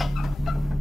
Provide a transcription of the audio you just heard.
あっ!